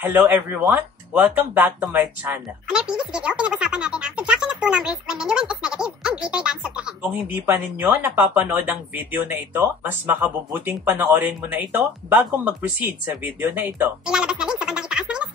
Hello everyone! Welcome back to my channel. On our previous video, pinag-usapan natin ang subtraction of two numbers when minuend is negative and greater than subtrahend. Kung hindi pa ninyo napapanood ang video na ito, mas makabubuting panoorin mo na ito bago mag-proceed sa video na ito. Ilalabas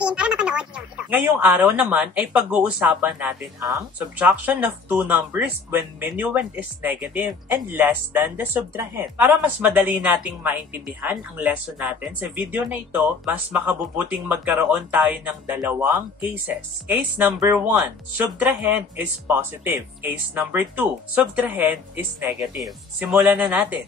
na link sa bandang itaas ng screen para mapanood nyo ito. Ngayong araw naman ay pag-uusapan natin ang subtraction of two numbers when minuend is negative and less than the subtrahend. Para mas madali nating maintindihan ang lesson natin sa video na ito, mas makabubuting magkaroon tayo ng dalawang cases. Case number 1, subtrahend is positive. Case number 2, subtrahend is negative. Simulan na natin.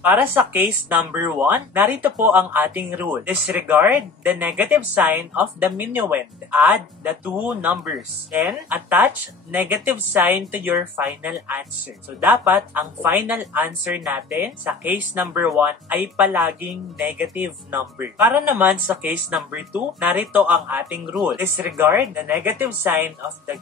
Para sa case number 1, narito po ang ating rule. Disregard the negative sign of the minuend. Add the two numbers. Then, attach negative sign to your final answer. So, dapat ang final answer natin sa case number 1 ay palaging negative number. Para naman sa case number 2, narito ang ating rule. Disregard the negative sign of the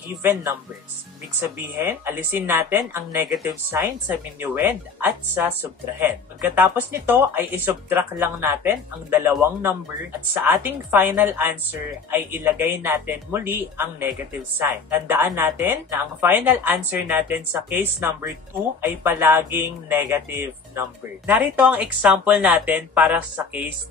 given numbers. Ibig sabihin, alisin natin ang negative sign sa minuend at sa subtrahend. Pagkatapos nito ay isubtract lang natin ang dalawang number at sa ating final answer ay ilagay natin muli ang negative sign. Tandaan natin na ang final answer natin sa case number 2 ay palaging negative number. Narito ang example natin para sa case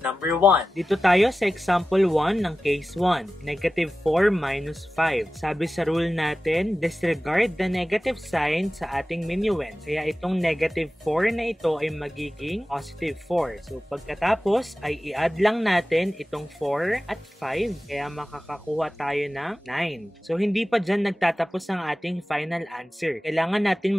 number 1. Dito tayo sa example 1 ng case 1. Negative 4 minus 5. Sabi sa rule natin, disregard the negative sign sa ating minuend. Kaya itong negative 4 na ito ay magiging positive 4. So pagkatapos ay i-add lang natin itong 4 at 5. Kaya makakakuha tayo ng 9. So hindi pa dyan nagtatapos ang ating final answer. Kailangan natin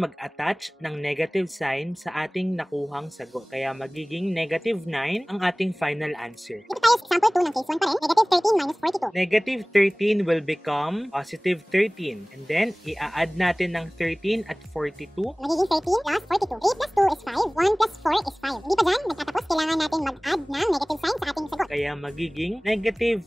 mag-attach ng negative sign sa ating nakuhang sagot. Kaya magiging negative 9 ang ating final answer. Dito tayo example 2 ng case 1 pa rin, negative 13 minus 42. Negative 13 will become positive 13. And then, i-add natin ng 13 at 42. Magiging 13 plus 42. 8 plus 2 is 5. 1 plus 4 is 5. Hindi pa dyan, nagtatapos, kailangan natin mag-add ng negative sign sa ating sagot. Kaya magiging negative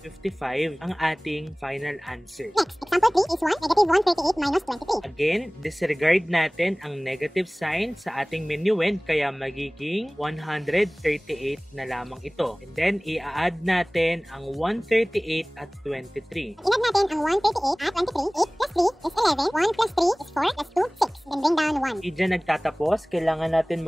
55 ang ating final answer. Next, example 3 is 1, negative 138 minus 23. Again, disregard natin ang negative sign sa ating minuend kaya magiging 138 na lamang ito. And then, i-add natin ang 138 at 23. Inag natin ang 138 at 23. 8 plus 3 is 11. 1 plus 3 is 4 plus 2, 6. Then bring down 1. Hindi dyan nagtatapos, kailangan natin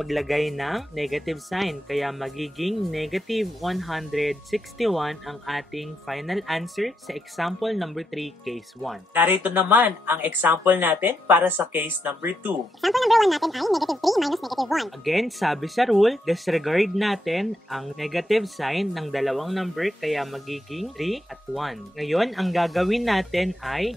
maglagay ng negative sign. Kaya magiging negative 161 ang ating final answer sa example number 3, case 1. Narito naman ang example natin para sa case number 2. Example number 1 natin ay negative 3 minus negative 1. Again, sabi sa rule, disregard natin ang negative sign ng dalawang number kaya magiging 3 at 1. Ngayon, ang gagawin natin ay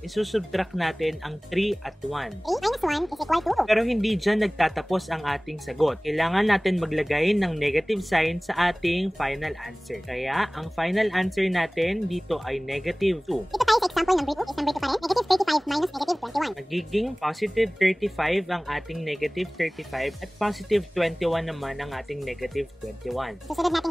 isusubtract natin ang 3 at 1. 3 minus 1 is equal to 2. Pero hindi dyan nagtatapos ang ating sagot. Kailangan natin maglagay ng negative sign sa ating final answer. Kaya, ang final answer natin dito ay negative 2. Dito tayo sa example number 2 is number 2 pa rin, negative 35 minus negative 21. Magiging positive 35 ang ating negative 35 at positive 21 naman ang ating negative 21. Susunod natin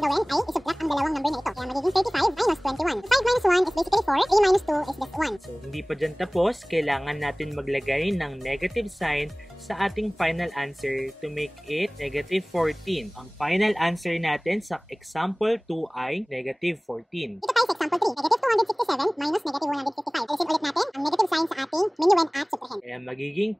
gawin ay isubtract ang dalawang number na ito. Kaya magiging 35 minus 21. 5 minus 1 is basically 4. 3 minus 2 is just 1. So, hindi pa dyan tapos, kailangan natin maglagay ng negative sign sa ating final answer to make it negative 14. Ang final answer natin sa example 2 ay negative 14. Dito tayo sa example 3, negative 267 minus negative 155. Alisin ulit natin ang negative sign sa ating minuend at Kaya magiging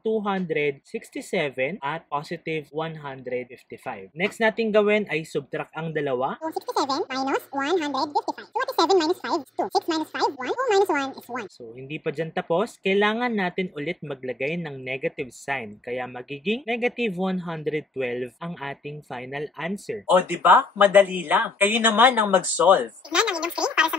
267 at positive 155. Next natin gawin ay subtract ang dalawa. 267 minus 155. So what is 7 minus 5 is 2. 6 minus 5, 1. 2 minus 1 is 1. So, hindi pa dyan tapos. Kailangan natin ulit maglagay ng negative sign. Kaya magiging negative 112 ang ating final answer. O, di ba? Madali lang. Kayo naman ang mag-solve. Tignan ang inyong screen para sa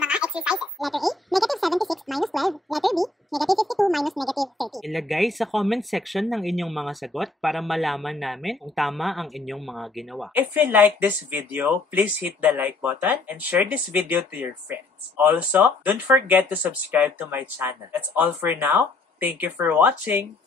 mga exercises. Letter A, negative 76 minus 12. Letter B, negative 52 minus negative 30. Ilagay sa comment section ng inyong mga sagot para malaman namin kung tama ang inyong mga ginawa. If you like this video, please hit the like button and share this video to your friends. Also, don't forget to subscribe to my channel. That's all for now. Thank you for watching.